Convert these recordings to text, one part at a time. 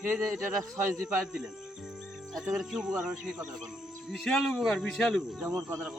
ছয় ইঞ্চি পাইপ দিলেন। এত করে কি উপকার সেই কথা বিশাল উপকার বিশাল উপকার। যেমন কথাটা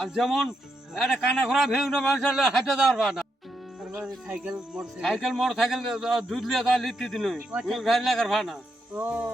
আর যেমন একটা কানা মানুষের হাঁটে দেওয়ার পা না সাইকেল সাইকেল মোটর সাইকেল দুধ লিয়ে লিখতে দিন আচ্ছা। গাড়ি লাগার ভা না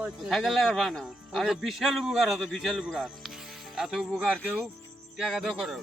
আচ্ছা, সাইকেল আচ্ছা। লাগার ভা না আরে বিশাল উপকার হতো বিশাল উপকার। এত উপকার কেউ টাকা দেওয়া করে।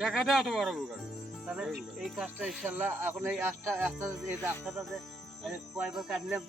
টাকা দেওয়া তো বড় উপকার। তাহলে এই কাজটা ইনশাল্লাহ এখন এই আস্তা আস্তে এই রাস্তাটাতে কয়েকবার কাটলাম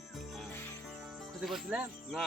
ক্ষতি করছিলাম না।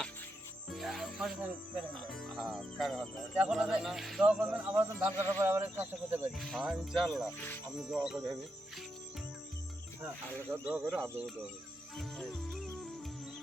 হ্যাঁ কারও কথা এখন আমরা দোয়া করবেন আমরা তো ধান কাটার পর আবার এই কাজটা করতে পারি। হ্যাঁ ইনশাল্লাহ আপনি দোয়া করে হবে হ্যাঁ। আল্লাহ দোয়া করে আপনাকে দোয়া করে।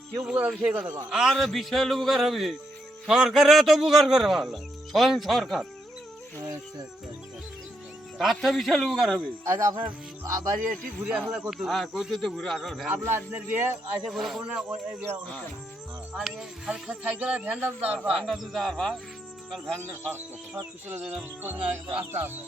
কি উপকার হবে সেই কথা আর বিশাল উপকার হবে সরকারে এত উপকার করে ভালো স্বয়ং সরকার। আচ্ছা আচ্ছা আচ্ছা। তার তো বিশাল উপকার হবে। আজ আপনার বাড়ি এটি ঘুরে আসলে কত হ্যাঁ কোথাও তো ঘুরে আসার ভ্যান আপনার আপনার বিয়ে আসে ঘুরে কোনো বিয়ে হচ্ছে না। আর এই খালি সাইকেল আর ভ্যানটা তো পর ভ্যানটা তো যাওয়ার ভাই কাল ভ্যানের কথা সব কিছু না আস্তে আস্তে।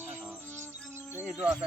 এই আস্তে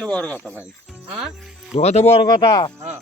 তো বড় কথা ভাই। হ্যাঁ? দোয়া তো বড় কথা। হ্যাঁ।